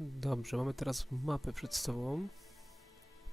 Dobrze, mamy teraz mapę przed sobą.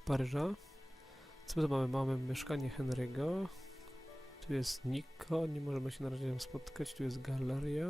Paryża. Co my tu mamy? Mamy mieszkanie Henry'ego. Tu jest Niko, nie możemy się na razie spotkać. Tu jest galeria.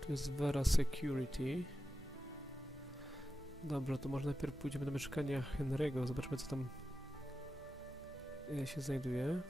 Tu jest Vera Security. Dobrze, to może najpierw pójdziemy do mieszkania Henry'ego. Zobaczmy co tam e, się znajduje.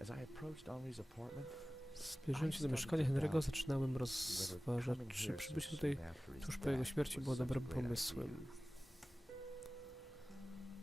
As I approached Henri's apartment, Zbliżając się do mieszkania Henry'ego zaczynałem rozważać, czy przybycie tutaj tuż po jego śmierci było dobrym pomysłem.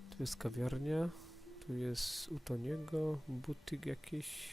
Tu jest kawiarnia, tu jest u Toniego, butyk jakiś,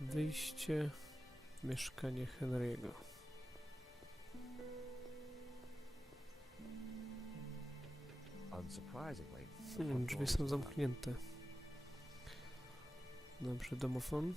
wyjście, mieszkanie Henry'ego. Hmm, drzwi są zamknięte. Dobrze, domofon.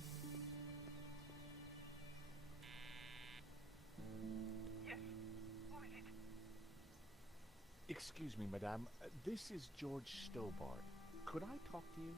Excuse me, madame. Uh, This is George Stobart. Could I talk to you?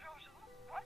George, what?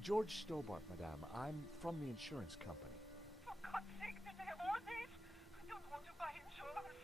George Stobart, madame. I'm from the insurance company. For God's sake, did they have all these? I don't want to buy insurance.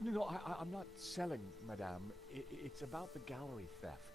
No, no, I, I, I'm not selling, madame. I, i- it's about the gallery theft.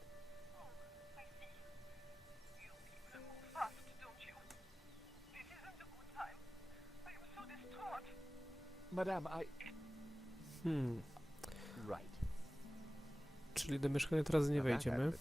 Madame, I... Hmm, Right. czyli do mieszkania teraz nie wejdziemy.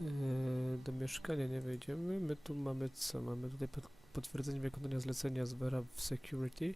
Yy, do mieszkania nie wejdziemy. My tu mamy co? Mamy tutaj pot- potwierdzenie wykonania zlecenia z Vera w Security.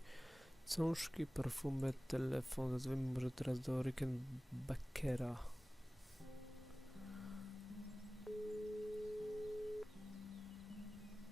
Cążki, perfumy, telefon. Zadzwonimy może teraz do Rickenbackera.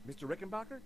Mr. Rickenbacker?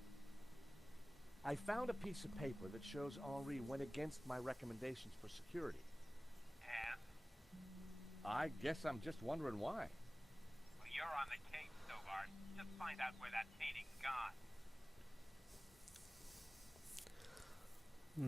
I found a piece of paper that shows Henri went against my recommendations for security. And I guess I'm just wondering why. well, you're on the case, Stobart. Just find out where that painting's gone.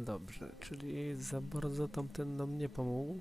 Dobrze, czyli za bardzo tamten nam nie pomógł.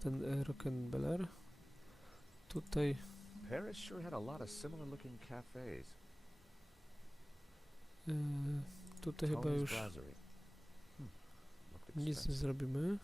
Ten e, Rockenbeller. Tutaj Paris sure had a lot of similar looking cafes. E, tutaj chyba już. Hmm. nic nie zrobimy.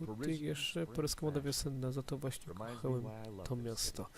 Butyk jeszcze, fashion. wiosenna, za to właśnie kochałem to miasto.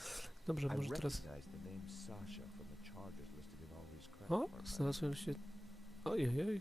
Dobrze, może teraz... O, znalazłem się... Ojej,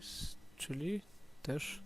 czyli też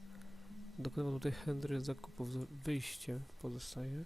dokonywał tutaj Henry zakupów. Wyjście pozostaje.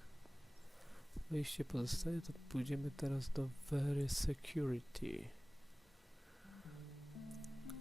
Wyjście pozostaje, to pójdziemy teraz do Very Security.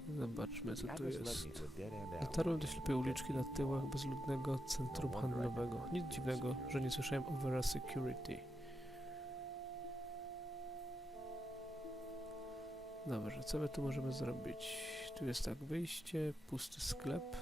Zobaczmy co tu jest. Dotarłem do ślepej uliczki na tyłach bezludnego centrum handlowego. Nic dziwnego, że nie słyszałem o Vera Security. Dobrze, co my tu możemy zrobić? Tu jest tak, wyjście, pusty sklep.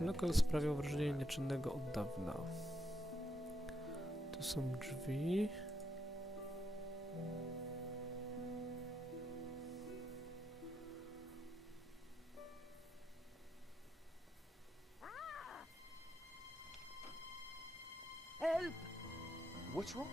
Lokal sprawiał wrażenie nieczynnego od dawna. Tu są drzwi. What's wrong?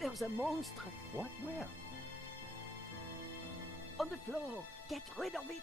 There's a monster What? Where? on the floor. Get rid of it.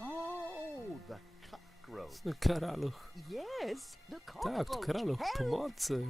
Oh, the cockroach. No, Karaluch. Yes, the Tak, cockroach. to Karaluch, Help! pomocy.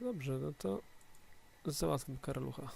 Dobrze, no to załatwmy Karalucha.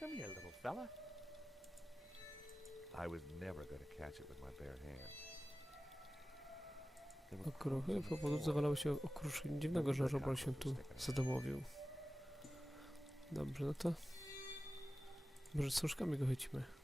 Come here, little fella. I was never going to catch it with my bare hands. Okruchy po podłodze walały się okruszki. Dziwnego, że robal się tu zadomowił. Dobrze, no to... Może z cążkami go going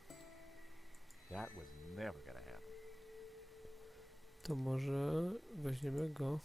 to może weźmiemy go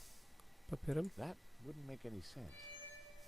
papierem?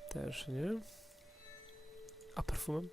Też nie. A perfumem?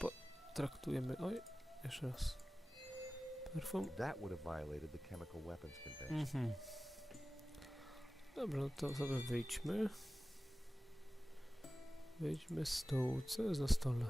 Potraktujemy. Oj, jeszcze raz. Convention. Mhm. Dobrze, no to sobie wyjdźmy. Wyjdźmy z stołu. Co jest na stole?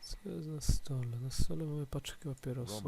Co jest na stole? Na stole mamy paczkę papierosów.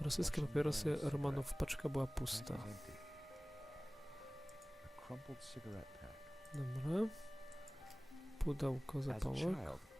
Rosyjskie papierosy Romanów paczka była pusta. Dobra. Pudełko zapałek.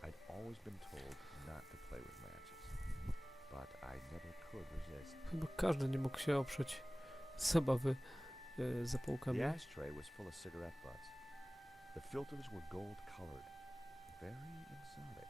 I'd always been told not to play with matches. But I never could resist. Chyba każdy nie mógł się oprzeć zabawy e, zapałkami. The ashtray was full of cigarette butts. The filters were gold colored. Very exotic.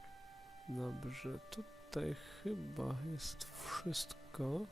Dobrze, tutaj chyba jest wszystko.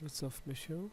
Wycofmy się.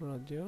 Radio.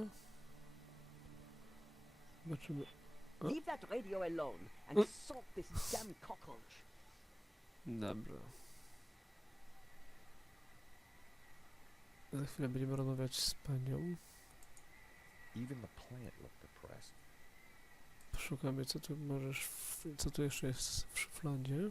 Zobaczymy. Leave that radio alone and salt this damn cockroach. Dobra. Za chwilę będziemy rozmawiać z panią. Even the plant looked depressed. Poszukamy, co tu możesz, w, co tu jeszcze jest w szufladzie.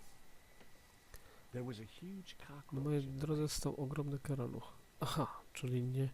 There was a huge cockroach. Na mojej drodze stał ogromny karaluch. Aha, czyli nie...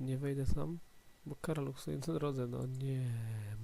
Nie wejdę tam, bo karaluch stoi na drodze. No nie,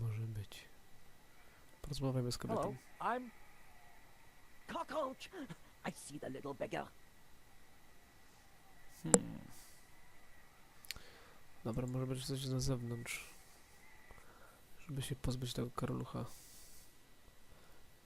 może być. Porozmawiamy z Hello, kobietą. I'm. Cockroach! I see the little beggar. Hmm. Dobra, może być coś na zewnątrz. Żeby się pozbyć tego karalucha.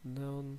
Neon.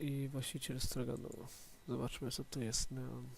I właściciel straganu. Zobaczmy co to jest neon.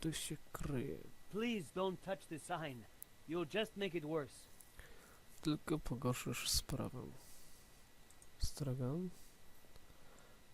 Tu się kryje? Please don't touch the sign. You'll just make it worse. Tylko pogorszysz sprawę. Stragan.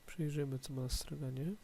Przyjrzyjmy co ma na straganie.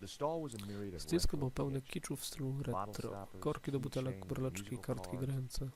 The stall was a myriad of Stoisko pełne kits. kiczu w stylu retro. Korki do butelek, musical kartki grające.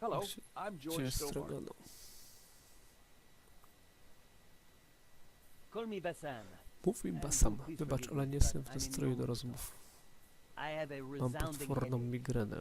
Hello, I'm George jest Stobart. stragano? Call me Bassam. Mów mi Basam, wybacz, ale nie jestem w nastroju no do rozmów. Mam potworną migrenę.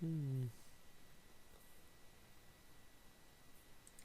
Hmm.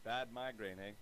Bad migraine, eh?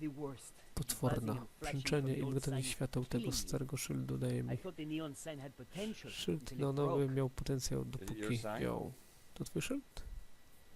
The worst. Potworna. Przęczenie i mgotanie świateł tego starego szyldu daje mi. Szyld neonowy miał potencjał dopóki jął. To twój szyld?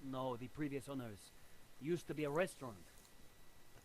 No, the previous owners used to be a restaurant.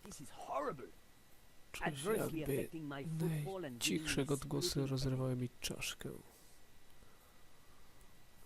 This is horrible. Adversely jakby affecting my football and cichsze giving me odgłosy rozrywały mi czaszkę.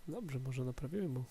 Dobrze, może naprawimy mu.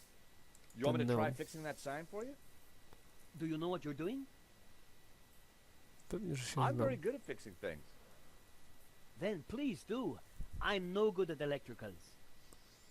You want me to try fixing that sign for you? Do you know what you're doing? Pewnie, że się I'm znam. very good at fixing things. Then please do. I'm no good at electricals.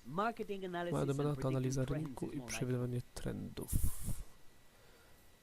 Marketing analysis Moja domena to analiza rynku i przewidywanie trendów.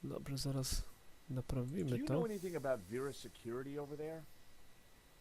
Dobrze, zaraz Do naprawimy you to. know anything about Vera Security over there?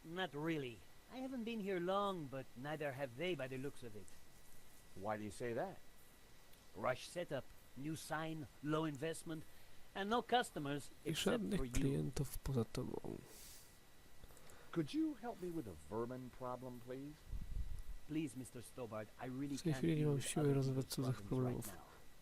Not really. I haven't been here long, but neither have they by the looks of it. Why do you say that? Rush setup, new sign, low investment, and no customers I except żadnych for you. klientów poza tobą. Could you help me with a vermin problem, please? W tej chwili nie mam siły rozwiązać cudzych problemów.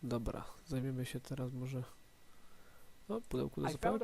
Dobra, zajmiemy się teraz może... O, pudełku do zapałek.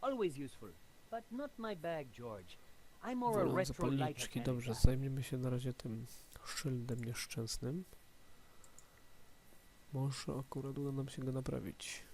Always useful, but not my bag, George. I'm more a retro zapalniczki. Dobrze, zajmiemy się na razie tym szyldem nieszczęsnym. Może akurat uda nam się go naprawić.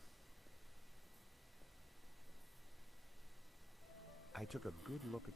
I took a good look at the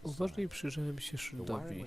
Uważniej przyjrzałem się szyldowi.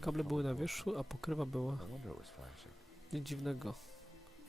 Kable były na wierzchu, a pokrywa była... Nic dziwnego,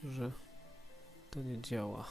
że to nie działa.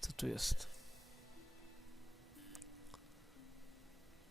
Co tu jest?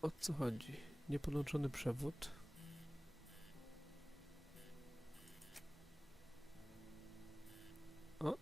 O co chodzi? Niepodłączony przewód. O!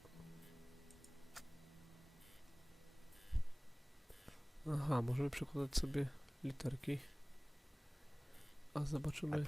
Aha, możemy przekładać sobie literki. A zobaczymy.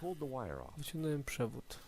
Wyciągnąłem przewód.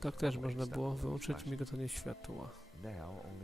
Tak też można było wyłączyć migotanie światła.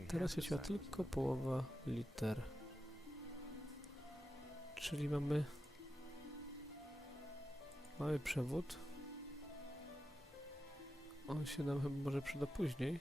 Teraz was tylko połowa liter. Czyli mamy... Mamy przewód. On się nam chyba może przyda później.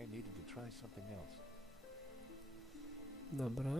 I needed to try something else. Dobra.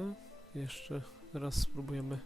Jeszcze raz spróbujemy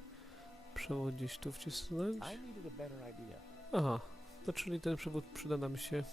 przewód gdzieś tu wcisnąć. I needed a better idea. Aha, to czyli ten przewód przyda nam się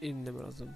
innym razem.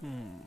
Hmm.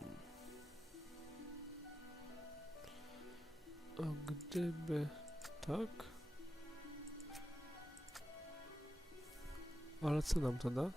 A gdyby tak? Ale co nam to da?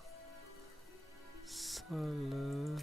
Sale...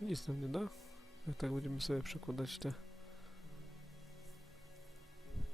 Nic nam nie da? Jak tak będziemy sobie przekładać te...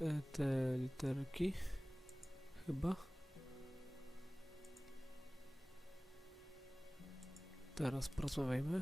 e, te literki. Chyba. Teraz porozmawiajmy.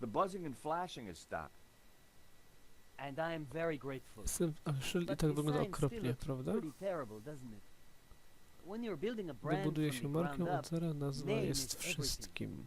The buzzing and flashing has stopped. And I am very grateful. Jestem, ale szyld i tak wygląda okropnie, prawda? Terrible, doesn't it? When you're building a brand Dobuduje from się markę od zera, nazwa name jest wszystkim.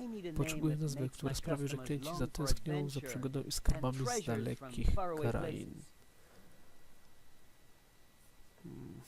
I need a name Potrzebuję that nazwy, makes która my sprawi, że klienci zatęsknią za przygodą i skarbami z dalekich krain. Hmm.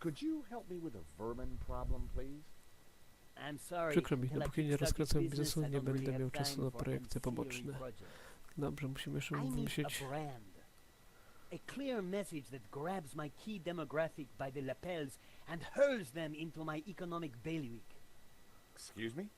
Could you help me with a vermin problem, please? I'm sorry, Przykro mi, dopóki nie business, biznesu, I nie będę miał czasu na projekty poboczne. Dobrze, musimy jeszcze I need wymyślić... a clear message that grabs my key demographic by the lapels and hurls them into my economic bailiwick. Excuse me?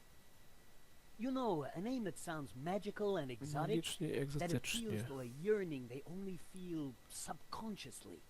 You know, a name that sounds magical and exotic, that egzotycznie. appeals to a yearning they only feel subconsciously.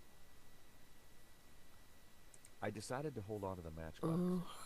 I decided to hold on to the matchbox.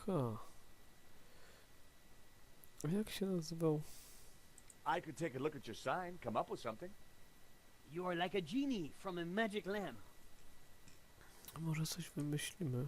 Aha. A jak się nazywał? I could take a look at your sign, come up with something. You are like a genie from a magic lamp. Może coś wymyślimy.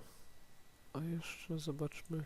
A jeszcze zobaczmy,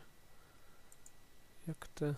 jak te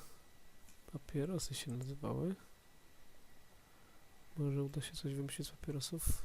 papierosy się nazywały. Może uda się coś wymyślić z papierosów?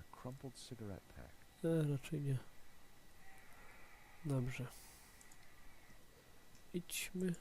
A crumpled cigarette pack. E, raczej nie. Dobrze. Idźmy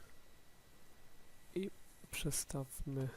i przestawmy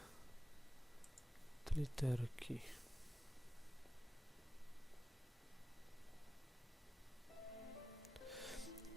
te literki.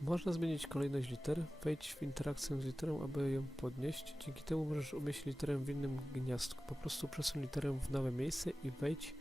Można zmienić kolejność liter. Wejdź w interakcję z literą, aby ją podnieść. Dzięki temu możesz umieścić literę w innym gniazdku. Po prostu przesuń literę w nowe miejsce i wejdź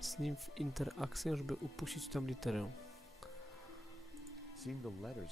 z nim w interakcję, żeby upuścić tam literę.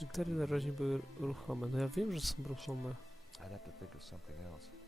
Litery na razie były ruchome. No ja wiem, że są ruchome. I'd have to think of something else.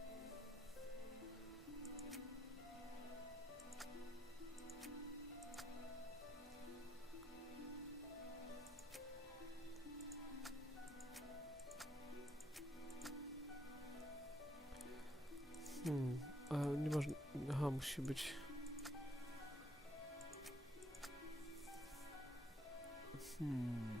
Hmm...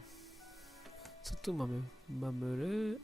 Co tu mamy? Mamy ry...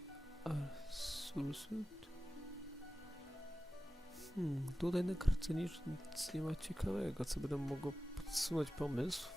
A... Sursut? Hmm, tutaj na kartce nic, nic nie ma ciekawego, co będę mogło podsunąć pomysł.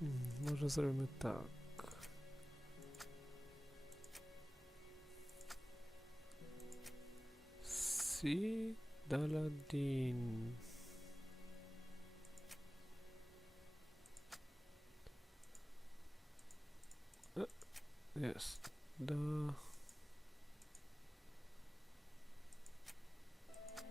Hmm, może zrobimy tak. Si Daladin. Jest. Da.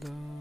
Dala.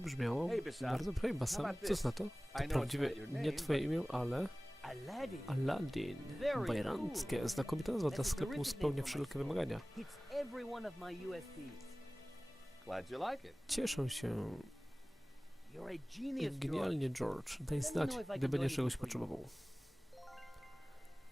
Brzmiało bardzo prawie How Basam. Co na to? To prawdziwie nie twoje imię, ale Aladdin. Cool. Znakomita nazwa dla sklepu spełnia wszelkie wymagania. Cieszę się. Genialnie, George. Daj znać, gdy będziesz czegoś potrzebował.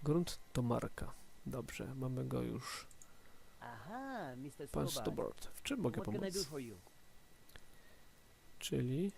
Grunt to marka. Dobrze, mamy go już. Pan. Stobart. W czym mogę pomóc? Czyli,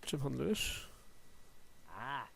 czym handlujesz? Ah.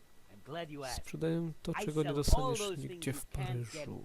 Sprzedaję to, czego nie dostaniesz nigdzie w Paryżu.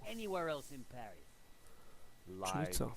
Czyli co?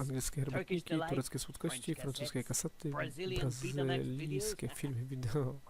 Angielskie herbatniki, tureckie słodkości, francuskie kasety, brazylijskie filmy wideo.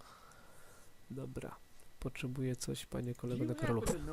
Dobra. Potrzebuję coś, panie kolego na happen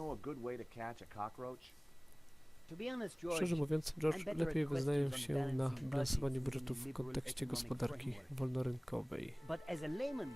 Szczerze mówiąc, George, lepiej wyznaję się na bilansowaniu budżetów w kontekście gospodarki wolnorynkowej.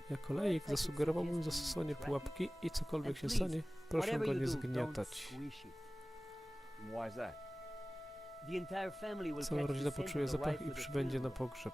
Jako laik zasugerowałbym zastosowanie pułapki i cokolwiek się stanie, proszę go nie zgniatać. Cała rodzina poczuje zapach i przybędzie na pogrzeb.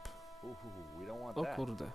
O kurde.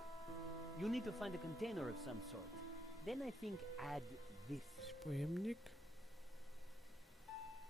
Pojemnik?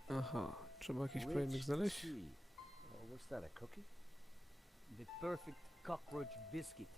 Aha, trzeba jakiś pojemnik znaleźć?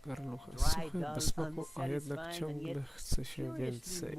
Garnucha. Dull, bez smaku, a jednak ciągle chce się więcej.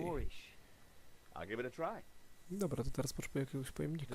Dobra, to teraz potrzebuję jakiegoś pojemnika.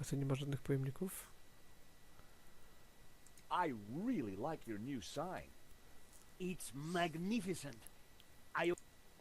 A ty nie masz żadnych pojemników? I really like your new sign. It's magnificent.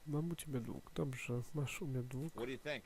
Mam u ciebie dług. Dobrze, masz u mnie dług. What do you think?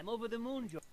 I'm over the moon, George.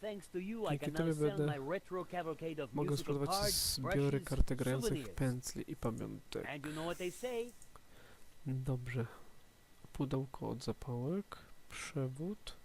Thanks to you, I Dzięki can now sell będę- my retro cavalcade of Mogę musical sprzedawać cards, zbiory brushes, karty grających, souvenirs. pędzli i pamiątek. And you know what they say? Dobrze. Pudełko od zapałek, przewód.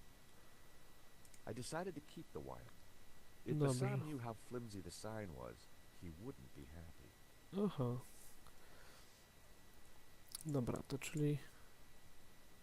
I decided to keep the wire. If Dobrze. knew how flimsy the sign was, he wouldn't be happy. Aha. Dobra, to czyli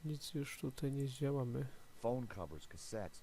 nic już tutaj nie zdziałamy. Phone covers, cassettes,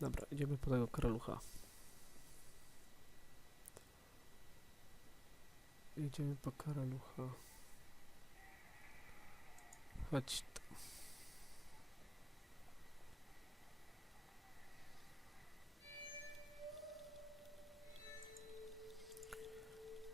Dobra, idziemy po tego karalucha. Idziemy po karalucha. Chodź.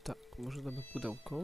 Tak, może damy pudełko.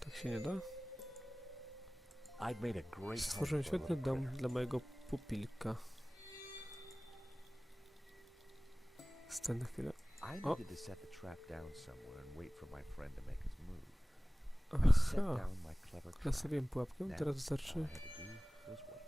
Tak się nie da? Stworzyłem świetny dom dla mojego pupilka. Stan na chwilę. I needed to set the trap down somewhere and wait for my friend to make his move. Aha, nastawiłem pułapkę, teraz wystarczy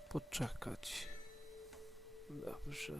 poczekać. Dobrze.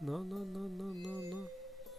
No, no, no, no, no, no.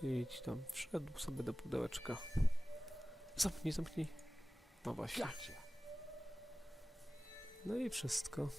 Idź tam, wszedł sobie do pudełeczka. Zamknij, zamknij. No właśnie. Gotcha. No i wszystko.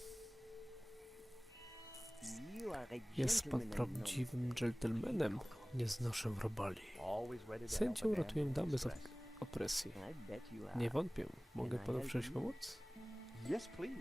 Jest pan prawdziwym dżentelmenem. Nie znoszę robali. A man ratuję damy z opresji. Nie wątpię. Mogę panu you? pomóc?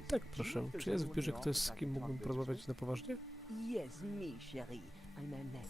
Tak, proszę. Czy jest w biurze the ktoś, z kim mógłbym porozmawiać na poważnie?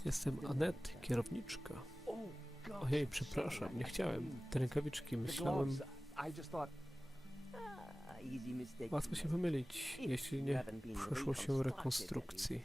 Jestem Anet, kierowniczka. Oh, Ojej, przepraszam, nie chciałem. Te rękawiczki, myślałem... gloves, I just thought, Ah. Łatwo się pomylić, If jeśli nie przeszło się reconstructed, rekonstrukcji.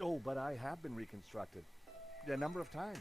oh, but I have been reconstructed. A number of times.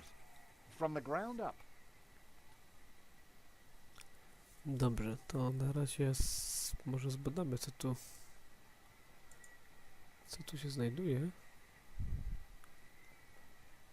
From the ground up. Dobrze, to na razie s- może zbadamy, co tu... Co tu się znajduje.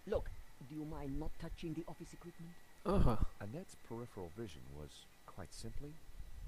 Look, do you mind not touching the office equipment? Aha, Annette's peripheral vision was, quite simply,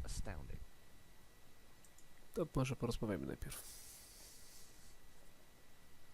astounding. to może porozmawiajmy najpierw.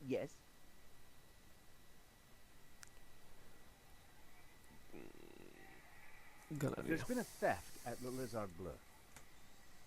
Yes. Galeria. There's been a theft at Le Lézard Bleu.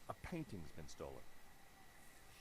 A painting's been stolen.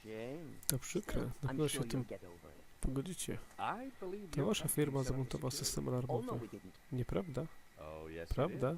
Shame. To przykre, na I'm pewno się sure tym you'll get over it. pogodzicie. I believe To wasza firma zamontowała system Oh, no, alarmowy. we didn't. Nieprawda? Oh, Prawda?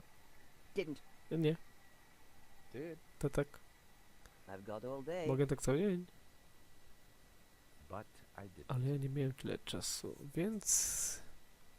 Nie, to tak. Mogę tak cały dzień, ale ja nie miałem tyle czasu, więc...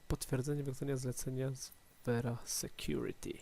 Potwierdzenie wykonania zlecenia z Vera Security.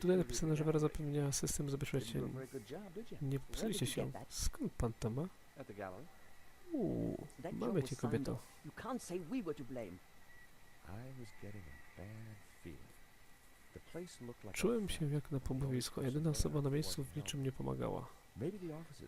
Tutaj napisane, że Vera gallery. zapewnia system Didn't do a zabezpieczeń. very good job, did you? Nie popsuliście się. Skąd pan to ma? Uuu, Mamy cię, kobieto. Czułem się jak na pobowisku, a jedyna osoba na miejscu w niczym nie pomagała.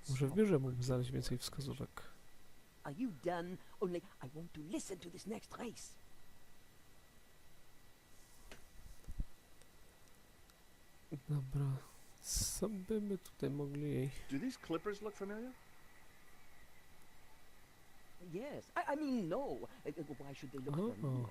Może w biurze mógłbym znaleźć więcej wskazówek. Are you done? Only I want to listen to this next race. Dobra, co by my tutaj mogli jej... Do these clippers look familiar? Yes. I, I mean, no. Uh, uh, Why should they look Oh. familiar?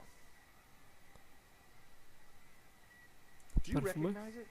Do you Perfume? recognize it?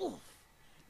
Oof.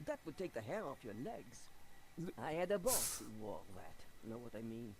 That would take the hair off your legs. I had a boss who wore that. Know what I mean?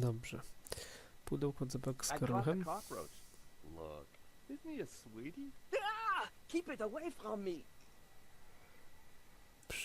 Dobrze. Pudełko dzebek z I caught the cockroach. Look, isn't he a sweetie? Ah! Keep it away from me.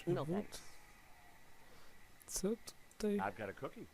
No Przewód. thanks. Co tutaj? I've got a cookie.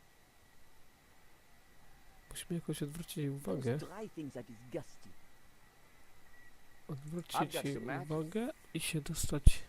Musimy jakoś odwrócić uwagę. Odwrócić jej uwagę i się dostać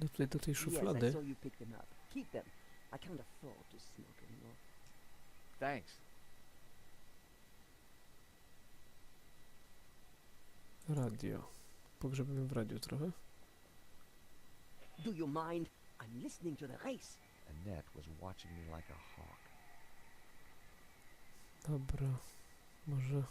do, tutaj do tej szuflady. Thanks. Radio. Pogrzebimy w radiu trochę. Do you mind? I'm listening to the race. Annette was watching me like a hawk. Dobra. Może...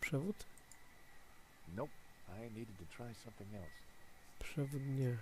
Przewód? Nope. I needed to try something else. Przewód nie.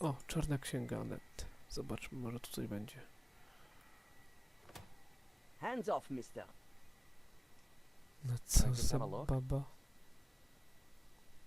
O, czarna księga net. Zobaczmy, może tu coś będzie. Hands off, mister. No co za baba.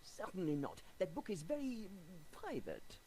Certainly not. That book is very private.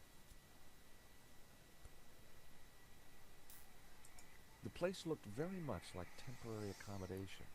Place looked very much like temporary accommodation.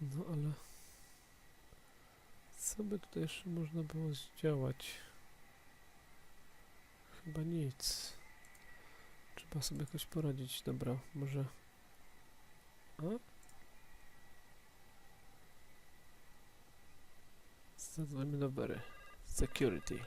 No ale... Co by tutaj jeszcze można było zdziałać? Chyba nic. Trzeba sobie jakoś poradzić. Dobra, może... A? Zadzwońmy do Bery. Security.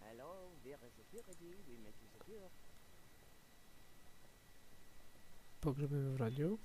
Hello, Vera Security. We make you secure. Pogrzebiemy w radiu.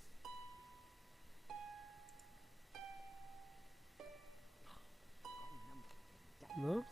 No.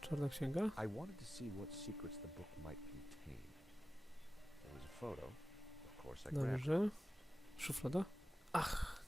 Czarna księga. I wanted to see what secrets the book might contain. There was a photo. Of course, I. Dobrze. Szuflada. Ach!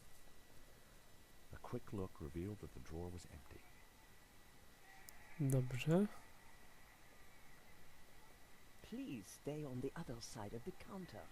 A quick look revealed that the drawer was empty. Dobrze. Please stay on the other side of the counter.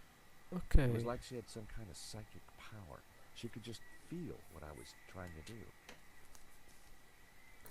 Okay. It was like she had some kind of psychic power. She could just feel what I was trying to do.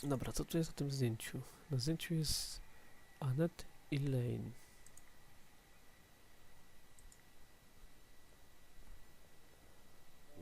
Dobra, co tu jest na tym zdjęciu? Na zdjęciu jest Annette i Lane.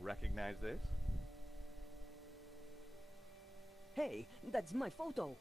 Recognize this? Hey, that's my photo.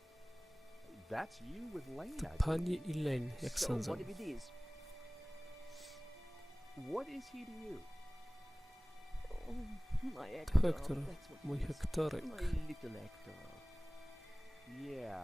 To pani i Lane, jak so, sądzę. what if it is? What is he to you? Oh, Mój. Hektorek.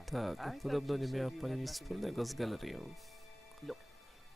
Tak, podobno nie miała you pani had nic nothing to do wspólnego with z galerią.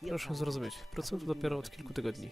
Proszę zrozumieć, pracuję tu dopiero od kilku tygodni.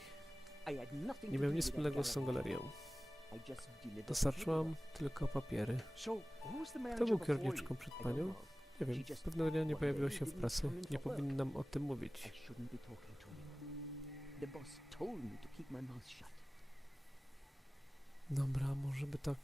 I had nothing Nie to miałem do nic wspólnego z tą galerią. I just delivered Dostarczyłam tylko papiery. Kto był kierowniczką przed panią? Nie wiem, pewnego dnia nie pojawiła się w pracy. Nie powinnam o tym mówić. Dobra, może by tak.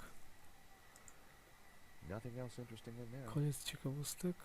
Koniec ciekawostek.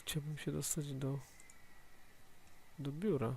Chciałbym się dostać do... do biura.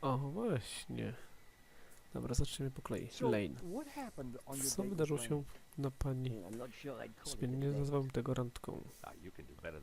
O, właśnie. Dobra, zacznijmy po kolei. Lane. Co wydarzyło się na pani a Nie date. nazwałem tego randką.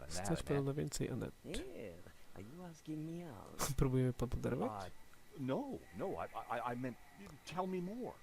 Stać panu na więcej, Anet. Próbujemy pan poderwać? No, no, I, I, I meant, tell me more.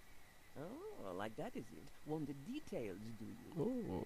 Oh, like that is it. Want the details, do you? Uuu.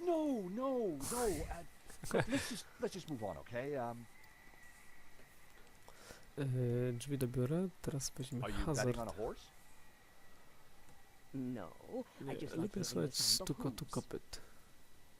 No, no, no. Uh, let's just let's just move on, okay? Um, Yy, drzwi do biura, teraz weźmiemy are you betting hazard. On a? No, I Nie, just like lubię hearing słuchać the sound of kopyt.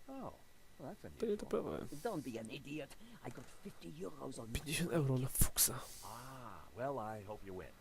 Oh, well, that's To nie unusual. to prawe. Don't be an idiot. I got 50 euros on my 50 break. euro na fuksa. Ah, well, I hope you win.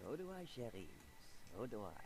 So do I, Sherry. So do I.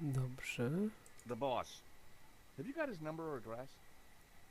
Dobrze. The boss. Have you got his number or address?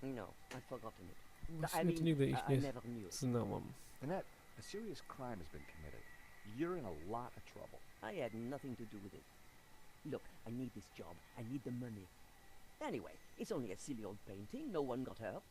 No, I've forgotten it. I Właściwie mean, to nigdy ich I, I nie never knew it. znałam. Annette, a serious crime has been committed. You're in a lot of trouble. I had nothing to do with it. Look, I need this job. I need the money. Anyway, it's only a silly old painting. No one got hurt.